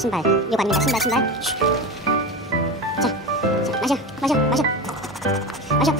姓白，又把你的姓白姓白，去，这样，这，拿下，拿下，拿下，拿下。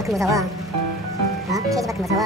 바퀴 무사와 어? 케이지 바퀴 무사와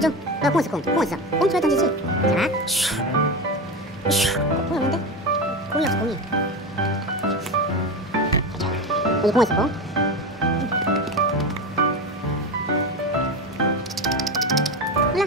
좀? 어, 콩 있어 콩. 콩 있어. 콩 줘야 던지지. 자. 슈. 슈. 어, 콩이 없는데? 콩이 없어 콩이. 자. 여기 콩 있어 콩. 몰라.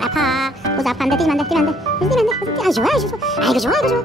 아파. 무슨 아파 안 돼 뛰면 안 돼 뛰면 안 돼 뛰면 안돼 무슨 뛰. 아 좋아 좋아 아이고 좋아 아이고 좋아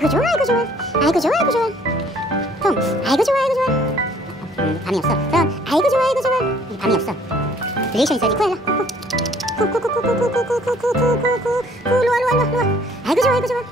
아이고 좋아 아이고 좋아 아이고 좋아 아이고 좋아 통 아이고 좋아 아이고 좋아 음, 밤이 없어 그럼 아이고 좋아 아이고 좋아 음, 밤이 없어 리액션 있어야지 코엘라 쿠쿠쿠쿠쿠쿠쿠쿠쿠쿠쿠쿠쿠쿠 루아 루아 루아 루아 아이고 좋아 아이고 좋아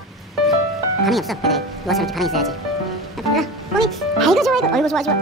반응이 없어 애들이 누워서 이렇게 반응이 있어야지 일로 꼬미 아이고 좋아 아이고 아이고 좋아 좋아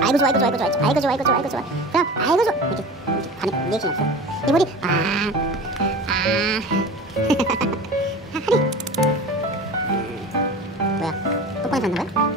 아이고 좋아 아이고 좋아 아이고 좋아 아이고 좋아 아이고 좋아 아이고 좋아 그럼 아이고 좋아 이렇게 이렇게 반응 리액션 없어 이 머리 아 아. 간다고요?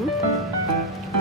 응?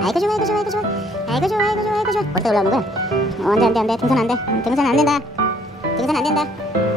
아이고 좋아 아이고 좋아 아이고 좋아. 아이고 좋아 아이고 좋아 아이고 좋아. 어디 올라오는 거야? 어, 안돼 안돼 안돼. 등산 안돼. 등산 안 된다. 등산 안 된다.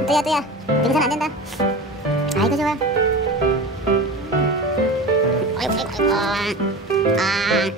뜨야 뜨야. 등산 안 된다. 아이고 좋아. 아이고 아이고 아이고. 아아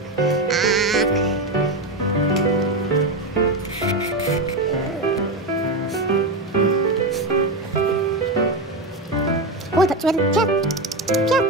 with, with. 피하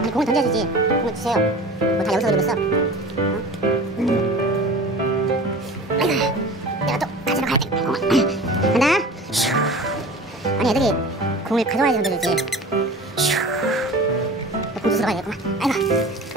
아니 공을 던져야지 공을 주세요 뭐 다 여기서 그리고 있어 어? 내가 또 가지러 가야 돼 공을 간다 슈. 아니 애들이 공을 가져와야지 던져주지 슈. 공 주스러 가야 되겠구만 아이고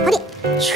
어디 슈.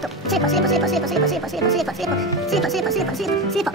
또 슬리퍼 슬리퍼 슬리퍼 슬리퍼 슬리퍼 슬리퍼 슬리퍼 슬리퍼 슬리퍼 슬리퍼 슬리퍼 슬리퍼 슬리퍼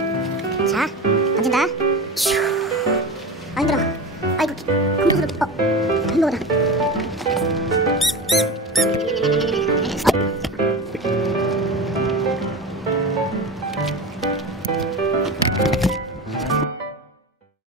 자 던진다 슈. 아 힘들어 아이고 공주스럽 어 挺的